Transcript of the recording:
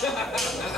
Ha ha ha buonanotte.